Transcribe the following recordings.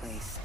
place.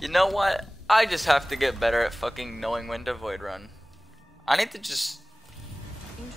You know what? I just have to get better at fucking knowing when to void run. I need to just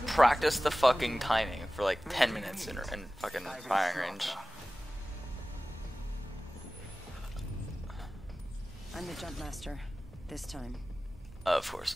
practice the fucking timing for like 10 minutes in, in fucking firing range. I'm the jump master. This time. Of course,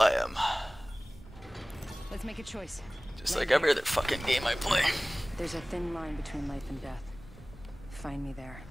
I am. Let's make a choice. Just like every other fucking game I play. There's a thin line between life and death. Find me there.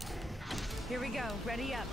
Here we go. Ready up.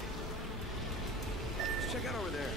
Let's Check out over there.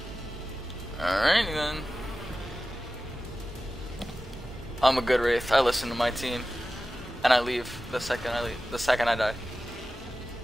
Alright then. I'm a good wraith. I listen to my team, and I leave the second I leave. The second I die.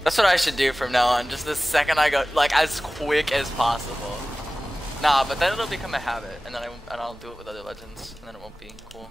That's what I should do from now on. Just the second I go, like as quick as possible. Nah, but then it'll become a habit, and then I and I'll do it with other legends, and then it won't be cool.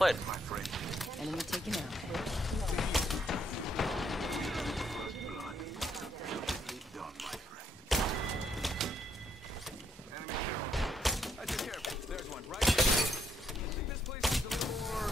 Well played. Enemy taken out. I took care of it. There's one right there. I think this place is a little more.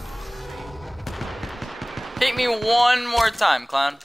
Hit me one more time, clown.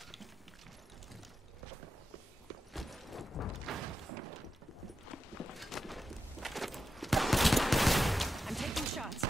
I'm taking shots.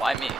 Why me?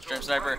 Stream sniper.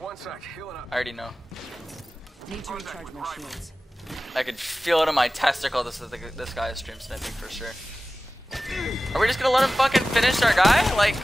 One sec, up. I already know. Need to recharge my shields. I could feel it in my testicle. This is the, this guy is stream sniping for sure. Are we just gonna let him fucking finish our guy? Like, is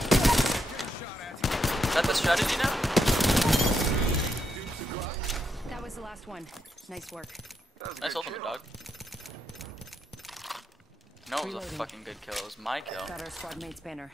that the strategy now? That was the last one. Nice work. Nice ultimate, dog. No, it was a fucking good kill. It was my kill. Got our squad mate's banner.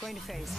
Going to phase.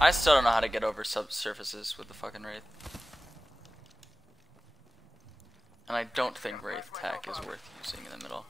I still don't know how to get over subsurfaces with the fucking Wraith. And I don't think Wraith tech is worth using in the middle.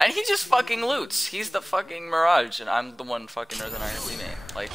And he just fucking loots. He's the fucking Mirage, and I'm the one fucking Northern Iron teammate. Like,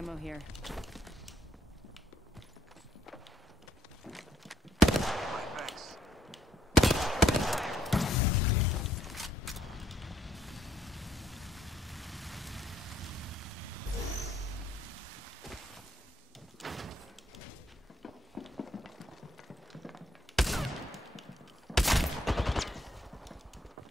ammo here.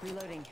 Reloading.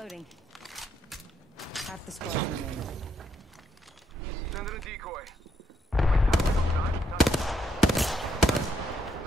Reloading. Half the squad remaining. Sending a decoy.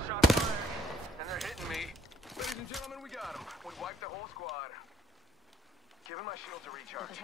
Shots fired, and they're hitting me. Ladies and gentlemen, we got them. We wiped the whole squad. Giving my shield to recharge.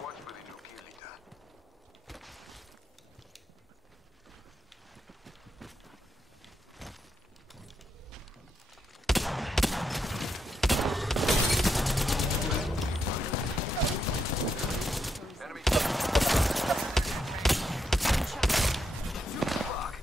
Watch for the new kill leader. Enemy. Fuck.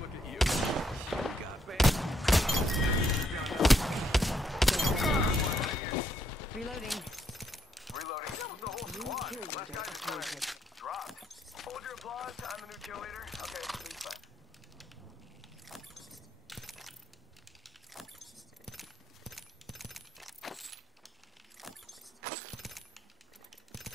Look at you. God, man. Reloading. Reloading. The whole squad. Last guy is fired. Dropped. Hold your applause. I'm the kill leader. Okay,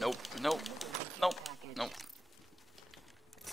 nope, nope, nope. Nope.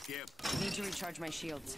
Yep. Need to recharge my shields.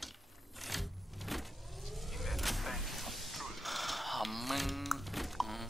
Humming. Mm.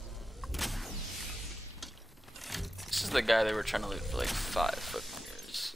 This is the guy they were trying to loot for like five fucking years.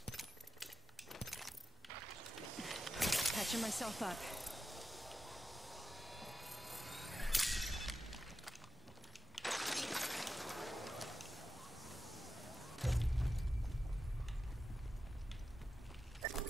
Patching myself up.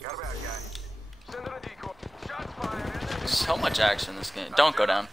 Got a bad guy. Send in a decoy. Shots fired. So much action in this game. Don't go down.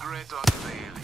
Great on the daily.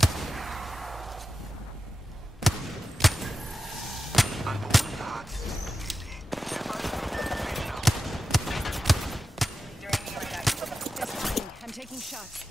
Dismounting. I'm taking shots.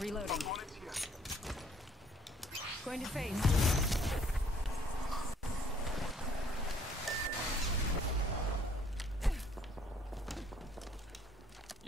Reloading. Going to phase.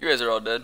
You guys are all dead.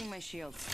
Recharging my shields.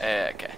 eh, okay.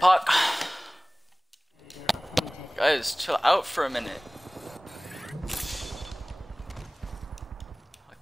Fuck. Guys, chill out for a minute.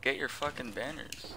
Get your fucking banners.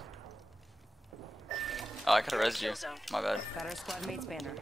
Oh, I could've rezzed you. My bad. Got our squad mate's banner.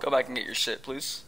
Go back and get your shit, please.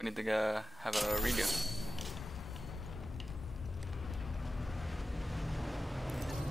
We need to uh, have a redo.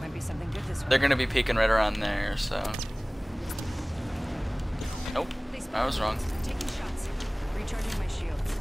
Might be something good this way. They're gonna be peeking right around there, so. Nope, They I was wrong. Taking shots. Recharging my shields.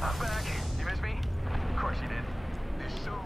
I'm back. You miss me? Of course you did. This show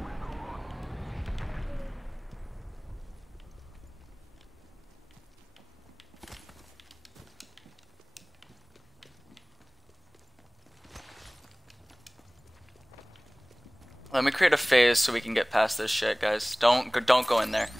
Let me create a phase so we can get past this shit, guys. Don't go, don't go in there.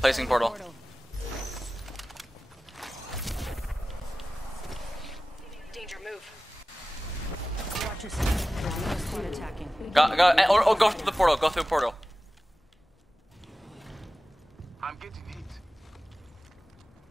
Placing portal. Danger move. Watch yourself. There's another. Go, go, eh, or, or go through the portal. Go through the portal. I'm getting hit.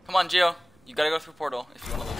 Come on, Geo. You gotta go through portal if you wanna live.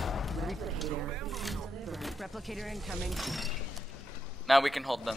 Replicator incoming. Now we can hold them.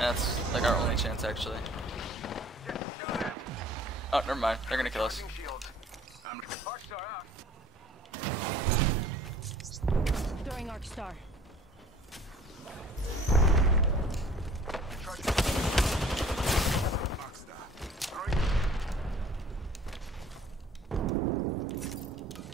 That's like our only chance, actually. Oh, never mind. They're gonna kill us. Throwing Arc Star.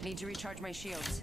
Need to recharge my shields.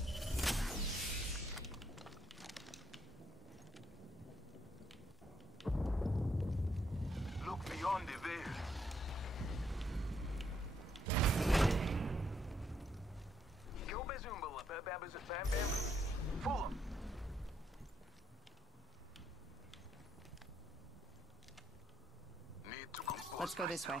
To go this way.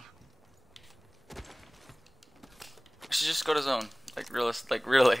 We should just go to zone. Like realist like really.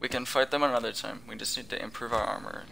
We can fight them another time. We just need to improve our armor.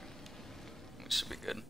We should be good.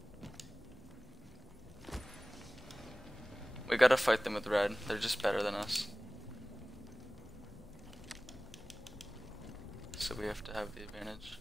We gotta fight them with red. They're just better than us. So we have to have the advantage.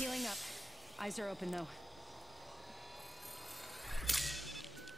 Healing up. Eyes are open though.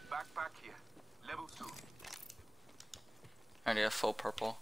Backpack here. Level 2. I already have full purple.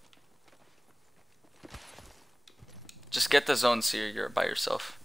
Just get the zone so you're, you're by yourself.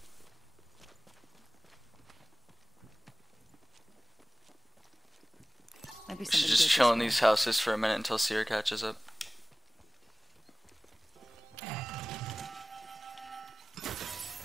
Might be We should just good chill in these houses for a minute until Seer catches up.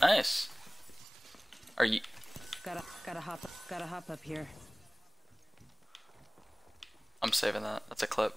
Nice. Are you? Gotta gotta hop gotta hop up here. I'm saving that. That's a clip.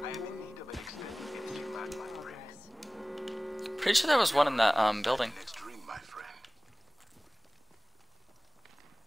I am in need of an extended energy mat, my friend. Pretty sure there was one in that um building. Next ring, my friend.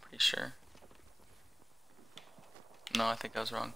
Pretty sure. No, I think I was wrong.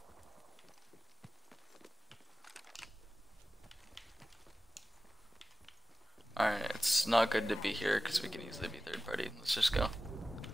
Alright, it's not good to be here because we can easily be third party. Let's just go.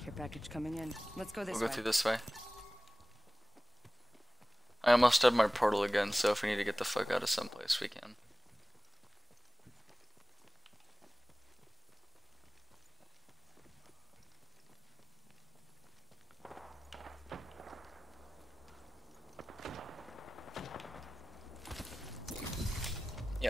Care package coming in. Let's go this We'll go way. through this way. I almost had my portal again, so if we need to get the fuck out of someplace, we can.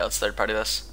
Yeah, let's third party this.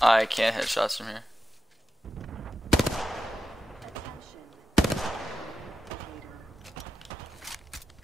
I can't hit shots from here.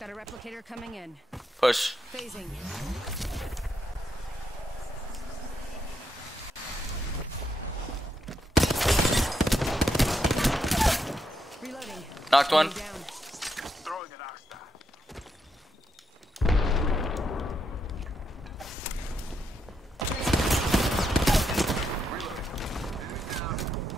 Got a replicator coming in. Push. Phasing. Reloading. Knocked one. Enemy Down. Throwing an Oxstar. Reloading. Enemy down. Bam! All squads down. You made the right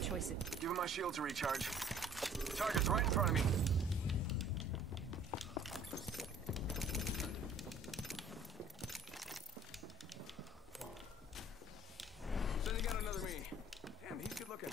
choice. Give him my shield to recharge. Target's right in front of me. Sending out another me. Damn, he's good looking.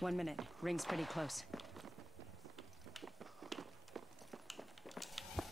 One minute. Ring's pretty close.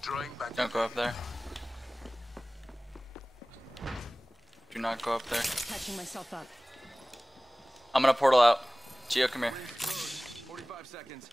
Drawing back. Don't go up there. Do not go up there. Patching myself up. I'm gonna portal out. Geo, come here. 45 seconds.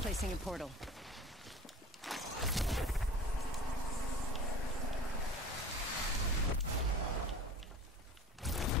Placing a portal.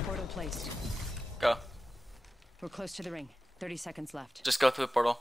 Portal placed. Go. We're close to the ring. 30 seconds left. Just go through the portal.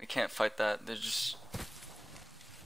We can't fight that. They're just.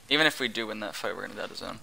Even if we do win that fight, we're gonna die to of zone.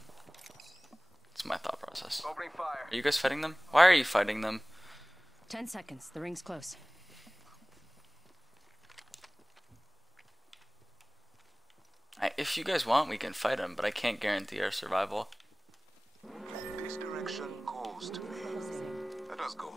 It's my thought process. Opening fire. Are you guys fighting them? Why are you fighting them? 10 seconds. The ring's close. I, if you guys want, we can fight them, but I can't guarantee our survival. This direction calls to me. Let us go.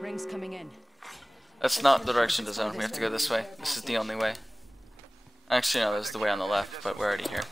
Ring's coming in. That's not the direction to zone. We have to go this way. This is the only way. Actually, no, there's the way on the left, but we're already here.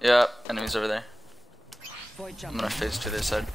Yep, enemies over there. I'm gonna phase to their side.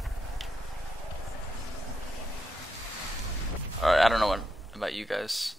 Alright, I don't know what about you guys.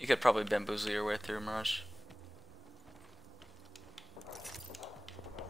You could probably bamboozle your way through, Mirage.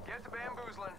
Get to bamboozling.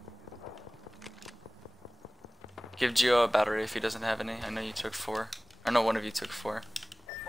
Give Geo a battery if he doesn't have any. I know you took four. I know one of you took four.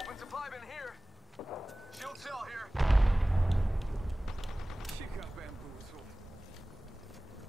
Open supply bin here. Shield cell here. She got bamboozled.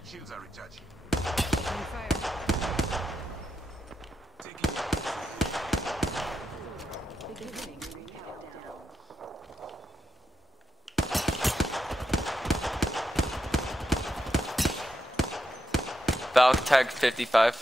Shields are recharging. Valk tag 55.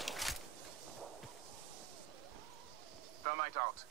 thermite out.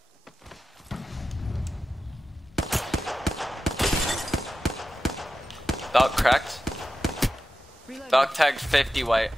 Valk cracked. Reloading. Valk tag 50 white.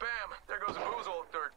Bam! There goes a boozle or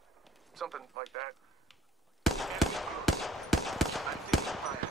something like that. Enemy close. I'm taking fire.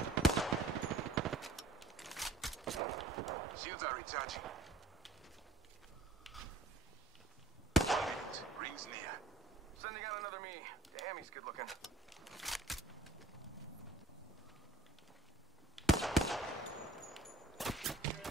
Shields are recharging. One minute. Rings near. Sending out another me. Damn, he's good looking.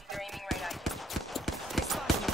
They're aiming right at you. They spotted me.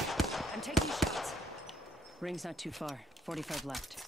I'm taking shots. Ring's not too far. 45 left.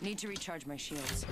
Need to recharge my shields.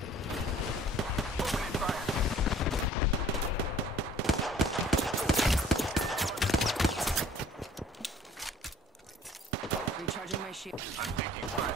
Recharging my shield. I'm taking fire.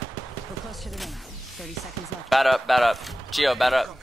We're close to the ring. 30 seconds left. Bat up, bat up. Geo, bat up.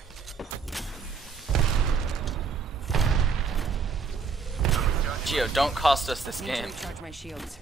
Geo, don't cost us this Need to game. recharge my shields.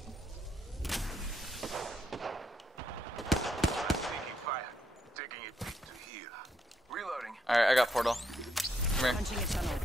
I'm taking fire. Taking it to heal. Reloading. Alright, I got portal. Come here. Punching a tunnel.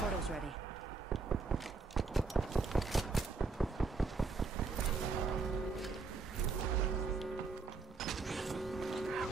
Portal's ready.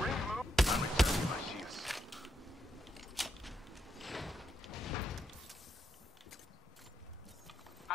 Ring move. I'm recharging my shields.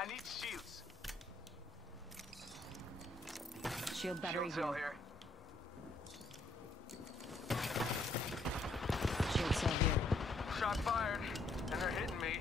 I need shields. Shield battery Shield cell here. here. Shield cell here. Shot fired, and they're hitting me.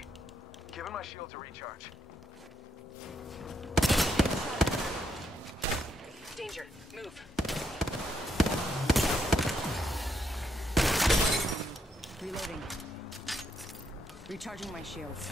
Giving my shield to recharge. Danger. Move. Reloading. Recharging my shields.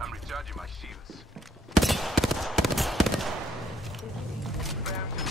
I'm recharging my shields. Bam.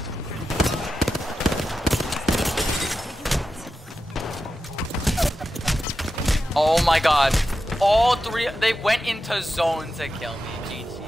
Oh my god. All three, they went into zone to kill me. GG.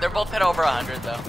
They're both hit over 100 though.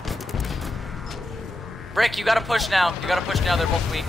Rick, you gotta push now. You gotta push now. They're both weak.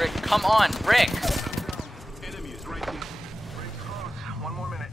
Rick, come on. Rick. Is right here. Ring's close. One more minute.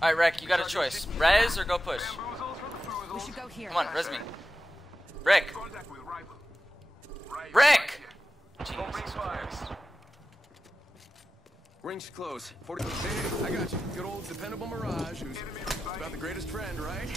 Alright, Rick, you got a choice. Rez or go push. Bamboozles for the We should go here. Come on, res me. Rick. Contact with rival. Right, Rick! right Jesus. Christ. Rings close. 40. Hey, I got you. Good old dependable Mirage, who's about the greatest friend, right?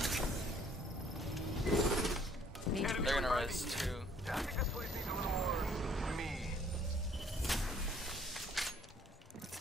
They're gonna res too. I think this place needs a little more me.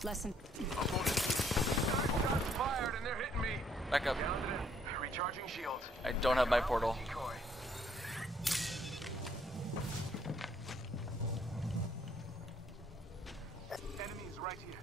lesson. Fired and they're hitting me. Back up. Down to them. Recharging shields. I don't have my portal. Decoy. Enemy is right here.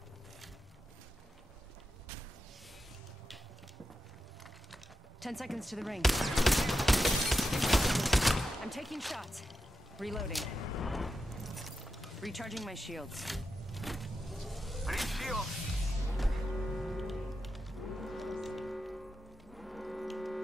Ten to the ring. I'm taking shots. Reloading. Recharging my shields. I need shields.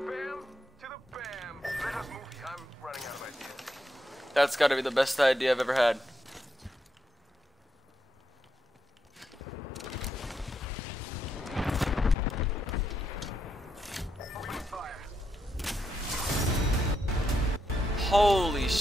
Bam to the bam. Let us move. I'm running out of ideas. That's gotta be the best idea I've ever had.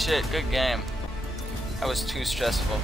Shit, good game. That was too stressful.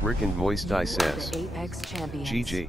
Rick and Voice Die You says, Apex champions. GG.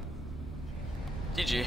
GG.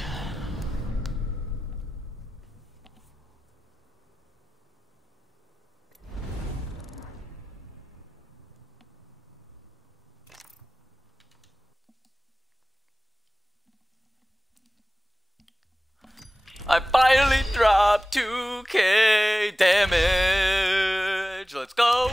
I finally dropped 2k damage. Let's go.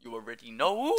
You already know.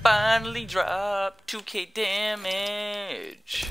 Finally dropped 2k damage.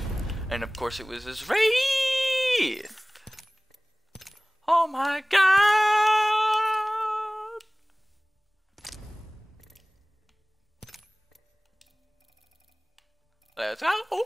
And of course it was his Wraith. Oh my god. Let's go.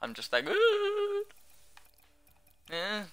I'm just that good.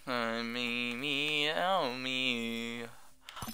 Uh, me, me, oh me.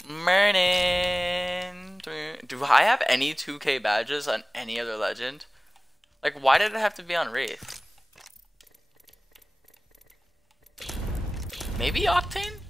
Merlin. Do I have any 2k badges on any other legend? Like, why did it have to be on Wraith? Maybe Octane?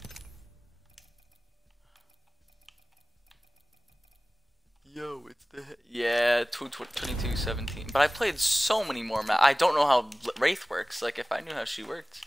2217. But I played so many more maps. I don't know how Wraith works. Like, if I knew how she worked,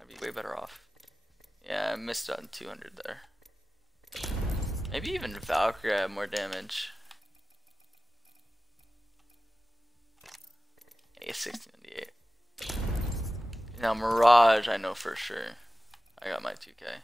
I'd be way better off. Yeah, I missed on 200 there. Maybe even Valkyrie had more damage. Yeah, 1698. Now, Mirage, I know for sure. I got my 2K.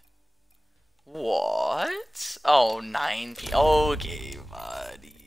What? Oh, 9P. Okay, buddy.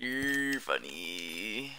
You're funny.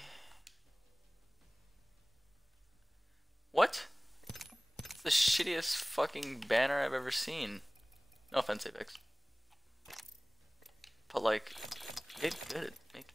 What? It's the shittiest fucking banner I've ever seen. No offense, Apex. But like, get good making